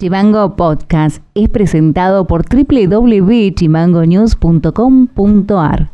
Chimango Podcast es presentado por www.chimangonews.com.ar.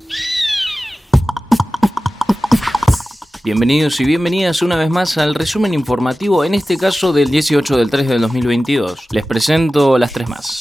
Bienvenidos y bienvenidas una vez más al resumen informativo, en este caso del 18 del 3 del 2022. Les presento las tres más.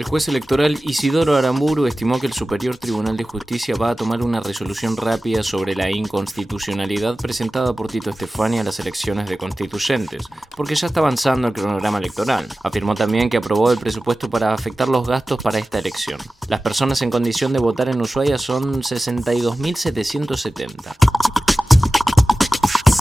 El juez electoral Isidoro Aramburu estimó que el Superior Tribunal de Justicia va a tomar una resolución rápida sobre la inconstitucionalidad presentada por Tito Estefani a las elecciones de constituyentes, porque ya está avanzando el cronograma electoral. Afirmó también que aprobó el presupuesto para afectar los gastos para esta elección. Las personas en condición de votar en Ushuaia son 62.770.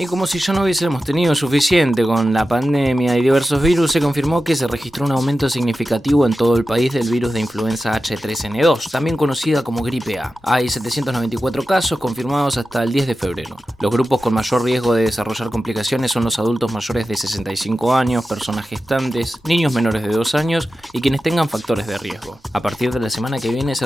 Y como si ya no hubiésemos tenido suficiente con la pandemia y diversos virus, se confirmó que se registró un aumento significativo en todo el país del virus de influenza H3N2, también conocida como gripe A. Hay 794 casos confirmados hasta el 10 de febrero. Los grupos con mayor riesgo de desarrollar complicaciones son los adultos mayores de 65 años, personas gestantes, niños menores de 2 años y quienes tengan factores de riesgo. A partir de la semana que viene se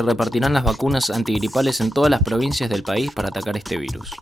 repartirán las vacunas antigripales en todas las provincias del país para atacar este virus.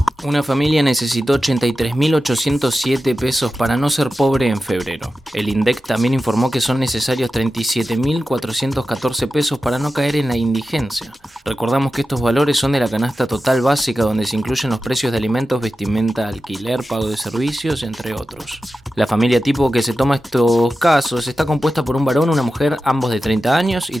Una familia necesitó 83.807 pesos para no ser pobre en febrero. El INDEC también informó que son necesarios 37.414 pesos para no caer en la indigencia. Recordamos que estos valores son de la canasta total básica donde se incluyen los precios de alimentos, vestimenta, alquiler, pago de servicios, entre otros. La familia tipo que se toma estos casos está compuesta por un varón, una mujer, ambos de 30 años y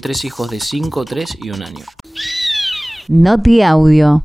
tres hijos de 5, 3 y 1 año. Noti Audio.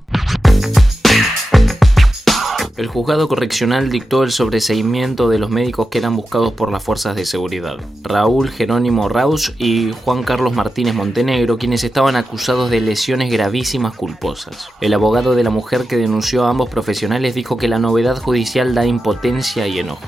El juzgado correccional dictó el sobreseimiento de los médicos que eran buscados por las fuerzas de seguridad. Raúl Jerónimo Rausch y Juan Carlos Martínez Montenegro, quienes estaban acusados de lesiones gravísimas culposas. El abogado de la mujer que denunció a ambos profesionales dijo que la novedad judicial da impotencia y enojo.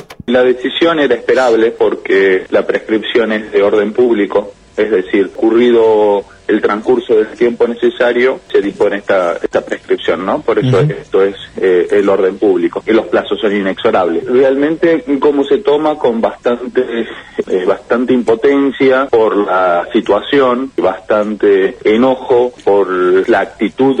La decisión era esperable porque la prescripción es de orden público, es decir, ocurrido el transcurso del tiempo necesario se dispone esta, esta prescripción, ¿no? Por eso esto es eh, el orden público, y los plazos son inexorables. Realmente, cómo se toma con bastante, eh, bastante impotencia por la situación, bastante enojo por la actitud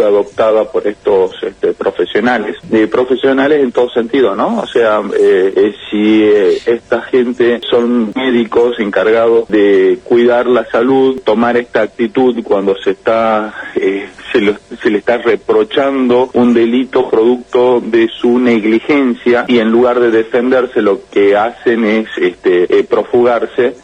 adoptada por estos este, profesionales, de profesionales en todo sentido, ¿no? O sea, eh, si esta gente son médicos encargados de cuidar la salud, tomar esta actitud cuando se está eh, se, le está reprochando un delito producto de su negligencia y en lugar de defenderse lo que hacen es este eh, profugarse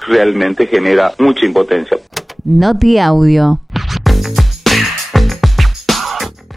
realmente genera mucha impotencia. Noti audio.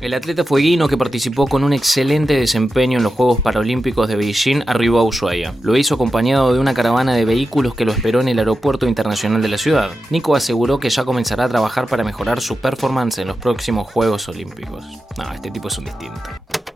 El atleta fueguino que participó con un excelente desempeño en los Juegos Paralímpicos de Beijing arribó a Ushuaia. Lo hizo acompañado de una caravana de vehículos que lo esperó en el aeropuerto internacional de la ciudad. Nico aseguró que ya comenzará a trabajar para mejorar su performance en los próximos Juegos Olímpicos. No, este tipo es un distinto.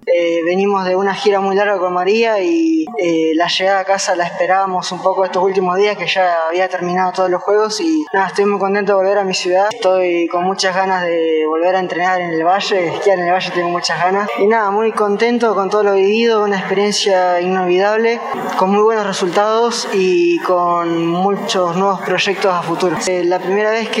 Eh, venimos de una gira muy larga con María y eh, la llegada a casa la esperábamos un poco estos últimos días que ya había terminado todos los juegos y nada, estoy muy contento de volver a mi ciudad. Estoy con muchas ganas de volver a entrenar en el valle, esquiar en el valle tengo muchas ganas. Y nada, muy contento con todo lo vivido, una experiencia inolvidable, con muy buenos resultados y con muchos nuevos proyectos a futuro. Eh, la primera vez que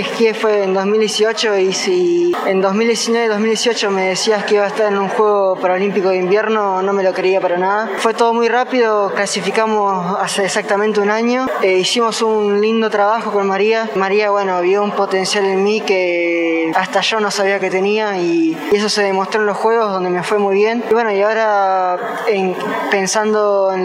esquié fue en 2018 y si en 2019 2018 me decías que iba a estar en un juego paralímpico de Invierno no me lo creía para nada. Fue todo muy rápido, clasificamos hace exactamente un año, eh, hicimos un lindo trabajo con María. María, bueno, vio un potencial en mí que hasta yo no sabía que tenía y, eso se demostró en los juegos donde me fue muy bien. Y bueno, y ahora en, pensando en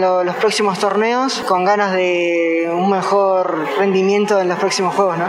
los próximos torneos, con ganas de un mejor rendimiento en los próximos juegos, ¿no?